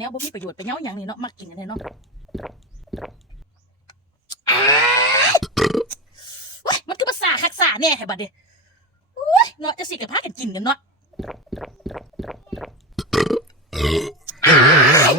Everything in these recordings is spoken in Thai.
แนวบ่มีประโยชน์ไปเหย้าอย่างนี้เนาะมักกินกันแน่เนาะเว้ยมันคือภาษาคักษาแน่ให้บัดเด้โอ้ยเนาะจะสิกับพากันกินกันเนาะเอ้ย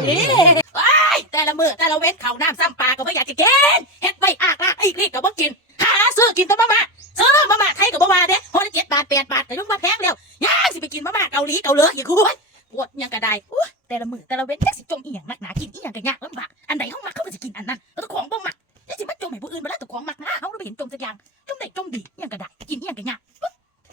ว้ายแต่ละมื้อแต่ละเว้นข้าวน้ำซ้ำปลาก็บ่อยากจะกินเฮ็ดไว้อากลากอีกลีกก็บ่กินหาซื้อกินแต่มาม่าซื้อมาม่าไทยก็บ่ว่าเด้ฮอดละ7บาท8บาทก็ยังว่าแพงแล้วย่างสิไปกินมาม่าเกาหลีเกาเหลืออีกโอ้ยปวดหยังก็ได้โอ้ย แต่ละมือแต่ละเว้นจักสิจมอีหยังนักหนากินอีหยังก็ยากลำบากอันใดเฮามักเขาก็สิกินอันนั้นแล้วของบ่มักจังสิมาจมให้ผู้อื่นบ่แล้วแต่ของมักนะเฮาบ่เห็นจมสักอย่างจมได้จมดีอีหยังก็ได้กินอีหยังก็ยาก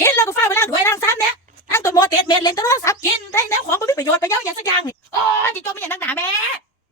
กินแล้วก็ฟ้าเวลาด้วยล้างซ้ำเนี่ยล้างตัวโมเตสเมดเล่นโทรศัพท์กินได้แนวของบ่มีประโยชน์ไปเย้าหยังสักอย่างนี่โอ้ยสิจมอีหยังนักหนาแม่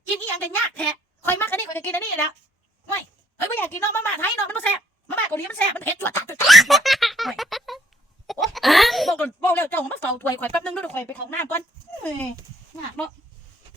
กินอีหยังก็ยากแท้ข่อยมักอันนี้ข่อยจะกินอันนี้แล้วไม่เฮ้ยบ่อยากกินนาะมาม่าไทยนาะมันแซ่บมาม่าเกาหลีมันแซ่บมันเผ็ดจวดจัดจวดจัดไม่โอ๊ยบอกก่อนบอกแล้วเจ้าของมาเฝ้าถวยข่อยแป๊บนึงด้วยข่อยไปเข้าห้องน้ำก่อนเฮ้ ยากเนาะ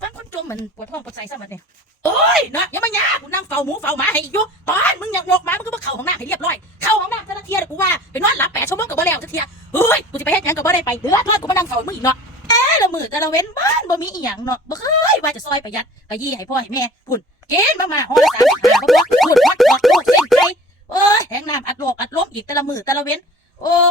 ฟังคนจมเหมือนปวดท้องปวดไส้ซะบัดนี้โอ้ยเนาะอย่ามายากกูนั่งเฝ้าหมูเฝ้าหมาให้อีกอยู่ตอนมึงอยากงกหมามึงก็มาเข้าห้องหน้ำให้เรียบร้อยเข้าห้องหน้ำแต่ละเทียเดี๋ยวกูว่าไปนอนหลับแปดชั่วโมงก็บ่แล้วจะเทียเฮ้ยกูจะไปเฮ็ดหยังก็บ่ได้ไปเดือดร้อนกูมานั่งเฝ้ามึงอีกเนาะเอ้ละมือแต่ละเว้นบ้านบ่มีอีหยังเนาะบ่เคยว่าจะซอยประหยัดกะยี่ให้พ่อให้แม่พุ่นกินมามาห่อละ35บ่บ่พูดฮอดฮอดลูกเส้นไก่โอ้ยแหงน้ำอัดโลกอัดลมอีกแต่ละมือแต่ละเว้นโอ้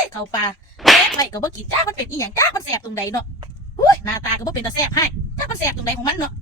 ยเข้าป่าแม่ไปก็บ่กินจ้ามันเป็นอีหยังจ้ามันแสบตรงใดเนาะ อุ้ยหน้าตาก็บ่เป็นตาแสบให้จ้ามันแสบตรงใดของมันเนาะ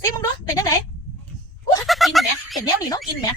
ซิมึงดูเป็นจังไดอุ๊ยกินแหมเป็นแนวนี้เนาะกินแหม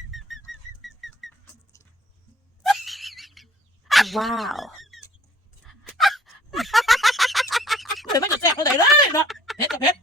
ว้าวเดี๋ยวมันจะแสบเท่าไหร่เลยเนาะเผ็ดกับเผ็ด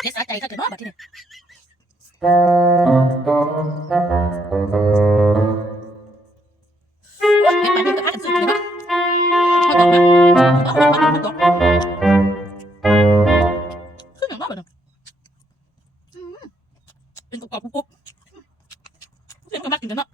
เผ็ดสะใจก็จะนอนบัดทีนี้ เสียงก็มากินกันเนาะ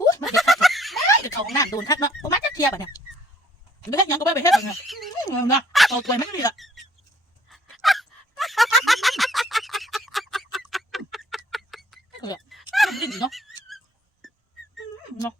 อุ้ยมาเด็กคักได้เดี๋ยวเขาห้องน้ำโดนคักเนาะผมมาจักเทียบอะเนี่ยไม่ให้ยังก็ไม่ไปเฮ็ดแบบเนี้ยอืมนะเอาตัวไม่มีละเออมันกินดีเนาะอืมเนาะ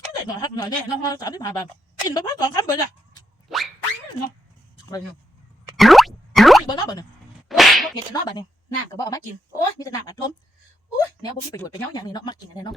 ไม่ได้หน่อยฮักหน่อยแน่เนาะสามสิบห้าบาทกินไปพักสองคำเบิดอะเนาะไปเนาะบิดเนาะบิดเนาะเผ็ดจะนอบัดนี้น้ำก็บเอกมากิน โอ้ยมีแต่น้ำอัดลมโอ้ยแนวบ่มีประโยชน์ไปเหย้าอย่างนี้เนาะมักกินอันนี้เนาะ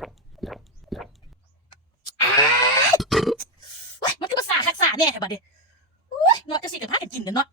มันคือภาษาคักษาแน่บัดนี้โอ้ยเนาะจะสิกับพากันกินเนาะ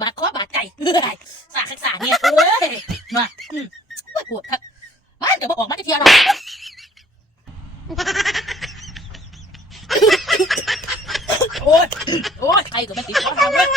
บาดคอบาดใจเอ้ยสาคักษาเนี่ยเอ้ยเนาะอืมา โอ๊ยโอ๊ยใครก็ไม่ติดเขาทำเลย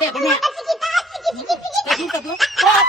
เด็กเนี่ยแต่กินกับลูกโอ๊ย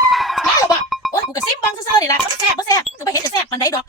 แม่บอกโอ๊ยกูกระซิบบางเซ่อๆนี่ล่ะก็แซ่บก็แซ่บก็ไปเห็นจะแซ่บมันได้ดอก